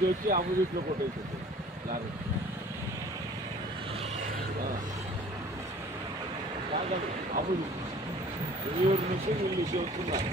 ఇది వచ్చి ఆపోజిట్లో కొట్టేసింది. లారీ ఆపోజిట్ ఊరు నుంచి వీళ్ళు ఇటు వస్తున్నారు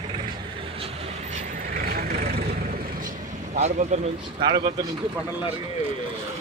తాడిపత్ర నుంచి తాడిపత్ర నుంచి పండలనారికి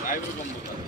రాయపురం పంపుతారు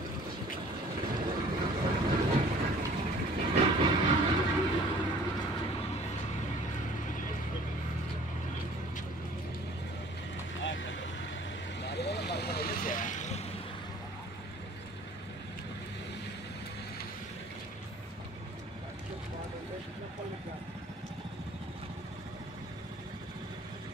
பண்ணிருக்காங்க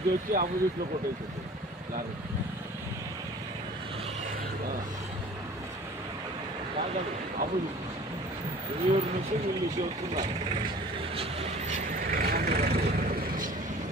ఇది వచ్చి ఆపోజిట్లో కొట్టేసింది. లారీ కాదండి ఆపోజిట్ ఊరు నుంచి వీళ్ళు ఇటు వస్తున్నారు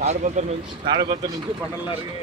తాడిపత్ర నుంచి తాడిపత్ర నుంచి పండలనారికి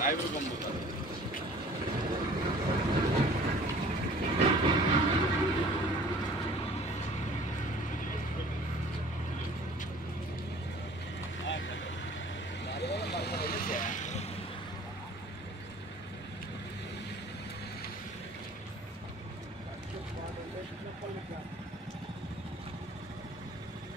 రాయపూర్ పంపుతారు